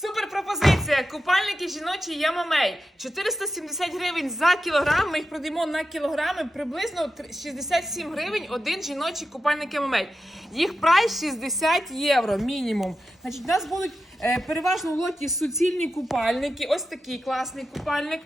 Супер пропозиція! Купальники жіночі Ямамей. 470 гривень за кілограм. Ми їх продаємо на кілограми. Приблизно 67 гривень один жіночий купальник Ямамей. Їх прайс 60 євро мінімум. Значить, у нас будуть е, переважно в лоті суцільні купальники. Ось такий класний купальник.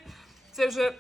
Це вже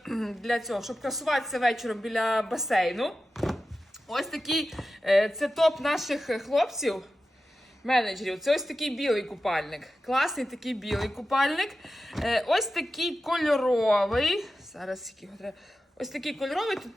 для цього, щоб красуватися вечором біля басейну. Ось такий е, це топ наших е, хлопців менеджерів. Це ось такий білий купальник. Класний такий білий купальник. Е, ось такий кольоровий. Зараз його треба. Ось такий кольоровий. Тут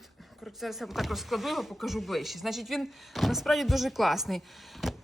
зараз я так розкладу його, покажу ближче. Значить, він насправді дуже класний.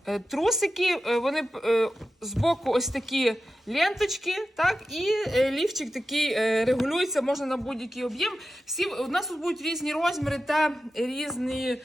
Е, Трусики, е, вони е, збоку ось такі ленточки, так, і лівчик такий регулюється, можна на будь-який об'єм. Всі у нас тут будуть різні розміри та різний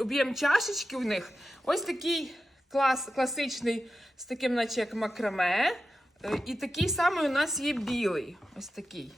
об'єм чашечки у них. Ось такий клас, класичний з таким, наче як макраме. Е, І такий самий у нас є білий. Ось такий.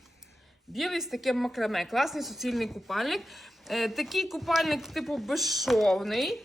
Білий з таким макраме. Класний суцільний купальник. Е, такий купальник, типу, безшовний.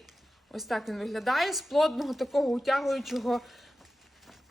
Ось так він виглядає. З плотного такого утягуючого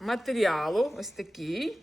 матеріалу. Ось такий.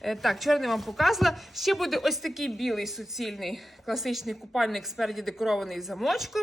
Е, Так, чорний вам показала. Ще буде ось такий білий суцільний класичний купальник спереді декорований замочком.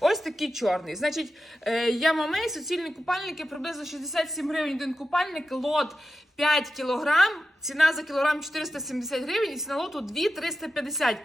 Ось такий чорний. Значить, е, Ямамей, суцільні купальники приблизно 67 гривень один купальник, лот 5 кілограм. Ціна за кілограм 470 гривень і ціна лоту 2 350.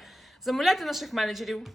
Замовляйте наших менеджерів.